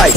type.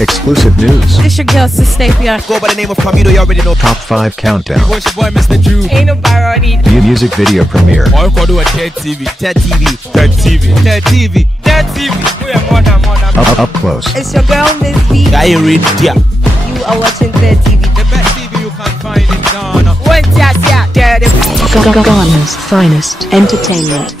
Exclusive news. This your girl, Sistapia. Go by the name of Camilo, you already know. Top 5 countdown. What's your boy, Mr. Drew? Ain't no baroni. Mu- Music video premiere. Or you can do a TED TV. TED TV. TED TV. TED TV. TED TV. We are more than more than. Up, up close. It's your girl, Miss B. Guy, you read, yeah. You are watching Third TV. The best TV you can find in Ghana. One yes, yeah, yeah. Ghana's finest entertainment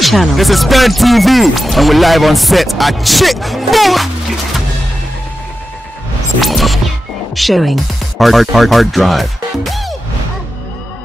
channel. This is Span TV, and we're live on set at Chick. Showing. Hard, hard, hard, hard drive.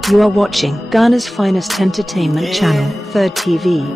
You are watching Ghana's finest entertainment channel, Third TV.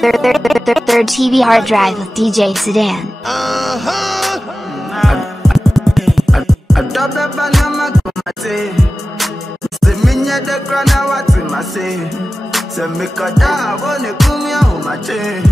Third, third, third, third, third TV hard drive with DJ Sedan. Say me kada wone kumya umache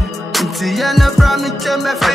Nti yene fra mi chembe fe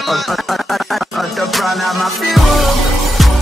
Oto prana ma fiwo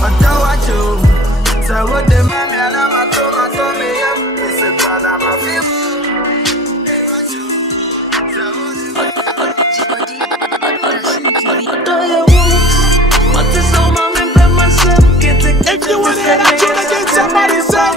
Oto wacho Say what the mami ana mato mato me yam Ise prana ma fiwo If you want to hear that tune again, somebody say,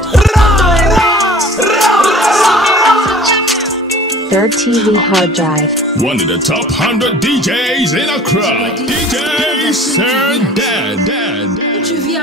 Third TV hard drive. One of the top 100 DJs in Accra, DJ Sedan. Dad.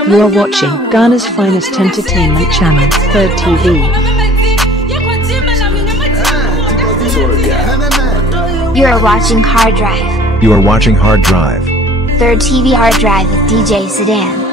You are watching Ghana's finest entertainment channel, Third TV. You are watching Hard Drive. You are watching Hard Drive. Third TV hard drive with DJ Sedan.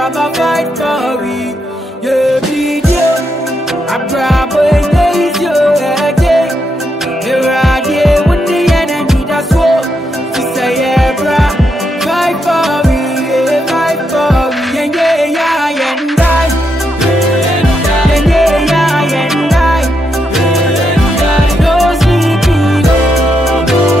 Baba fight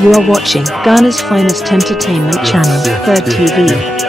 You are watching Ghana's finest entertainment channel, Third TV.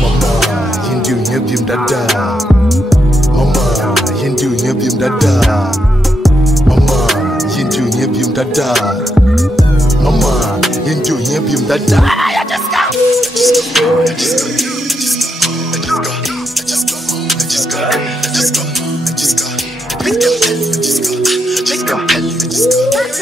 Mama, you do him him that da.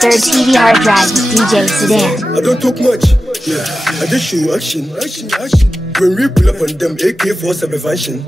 Third TV hard drive with DJ Sedan. I don't talk much. Yeah, I just show action. Action, action. When we pull up on them AK-47 function,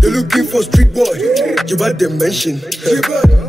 they looking for street boy. You bad them mention.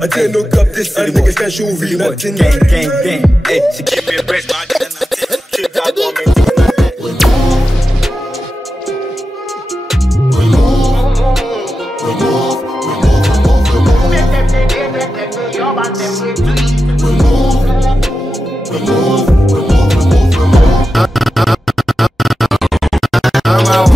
I tell no cap this city niggas can't show real nothing. Gang, gang, gang. Hey, she keep it breast,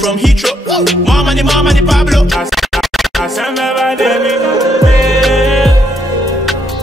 from Heathrow. More money, more money, Pablo. I, I, I by Demi.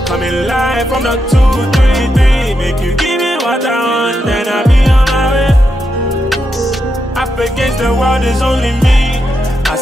Coming live from the 233. Make you give me what I want, then I'll be on my way. Up against the world, there's only me. I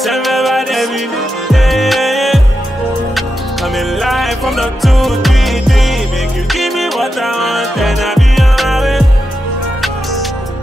by Demi. Coming live from the 233. Make you give me what I want, then I'll be on my way.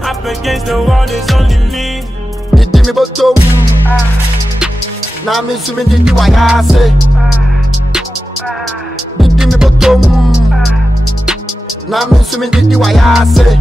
Up against the world, there's only me the bottom. Now me swimming in the wire, say. Deep in the bottom. Now me swimming in the wire, say.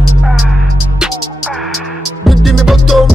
Deep in the bottom.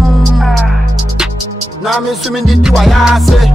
Now me swimming in the wire, say.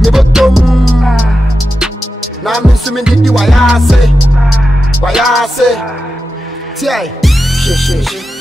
Me bottom. Now me swimming in the wire, say. Wire, say. Tie. Shit, shit, shit.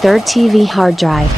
Third TV hard drive.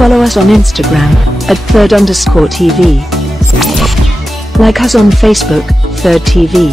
Follow us on Instagram at third underscore TV. Like us on Facebook, Third TV.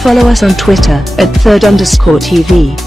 Follow us on Twitter at third underscore TV.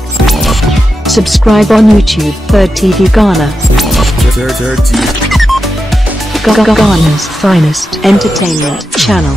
Subscribe on YouTube, Third TV Ghana. Third, third TV. Ga- Ga- Ghana's finest entertainment channel.